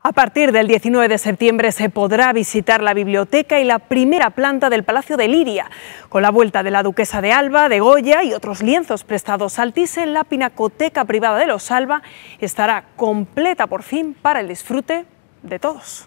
A partir del 19 de septiembre se podrá visitar la biblioteca y la primera planta del Palacio de Liria. Con la vuelta de la Duquesa de Alba, de Goya y otros lienzos prestados al Thyssen, la pinacoteca privada de los Alba estará completa por fin para el disfrute de todos.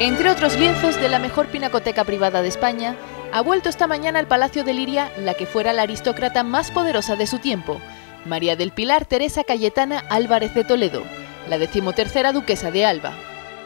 Entre otros lienzos de la mejor pinacoteca privada de España, ha vuelto esta mañana al Palacio de Liria la que fuera la aristócrata más poderosa de su tiempo, María del Pilar Teresa Cayetana Álvarez de Toledo, la decimotercera duquesa de Alba.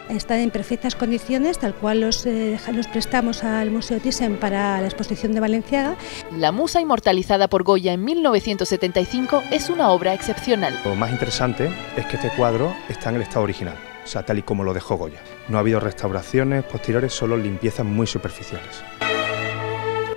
Están en perfectas condiciones, tal cual los, eh, los prestamos al Museo Thyssen para la exposición de Valenciaga. La musa inmortalizada por Goya en 1975 es una obra excepcional. Lo más interesante es que este cuadro está en el estado original, o sea, tal y como lo dejó Goya. No ha habido restauraciones posteriores, solo limpiezas muy superficiales.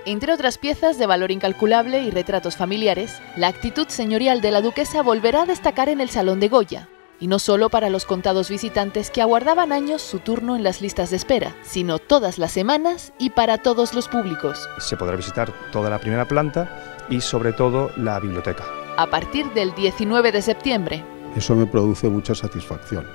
Entre otras piezas de valor incalculable y retratos familiares, la actitud señorial de la duquesa volverá a destacar en el Salón de Goya. Y no solo para los contados visitantes que aguardaban años su turno en las listas de espera, sino todas las semanas y para todos los públicos. Se podrá visitar toda la primera planta y sobre todo la biblioteca. A partir del 19 de septiembre. Eso me produce mucha satisfacción,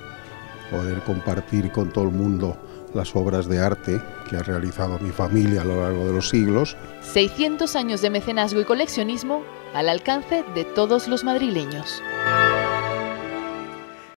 poder compartir con todo el mundo las obras de arte que ha realizado mi familia a lo largo de los siglos. 600 años de mecenazgo y coleccionismo al alcance de todos los madrileños.